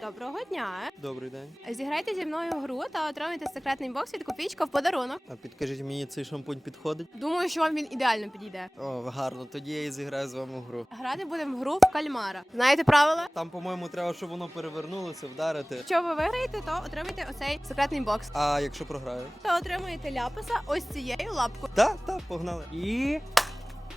Доброго дня. Добрий день. Зіграйте зі мною гру та отримайте секретний бокс від копійка в подарунок. А підкажіть мені, цей шампунь підходить? Думаю, що вам він ідеально підійде. О, гарно, тоді я і зіграю з вами в гру. Грати будемо в гру в кальмара. Знаєте правила? Там, по-моєму, треба, щоб воно перевернулося, вдарити. Якщо ви виграєте, то отримаєте оцей секретний бокс. А якщо програю? Та отримаєте ляпаса ось цією лапкою. Так, так, погнали. І.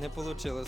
Не вийшло.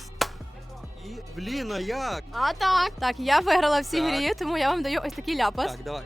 І. Блін, а як? А так. Так, я виграла всі Так. грі, тому я вам даю ось такий ляпас. Так, давай.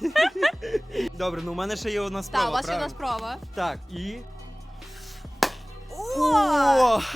Добре, ну у мене ще є одна справа. Так, у вас є одна справа. Так, і.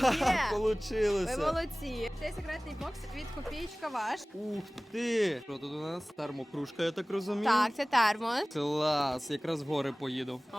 О! О! Є! Ви Получилося. молодці. Цей секретний бокс від копійка ваш. Ух ти! Що тут у нас? Термокружка, я так розумію. Так, це термос. Клас, якраз в гори поїду. О,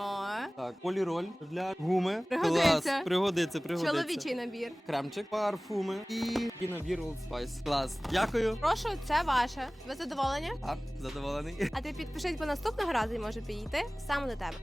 Так, поліроль для гуми. Пригодиться. Клас, пригодиться, пригодиться. чоловічий набір. Кремчик, парфуми і, і набір Old Spice. Клас. Дякую. Прошу, це ваше. Ви задоволені? А, задоволений. А ти підпишись, бо наступного разу може підійти саме до тебе.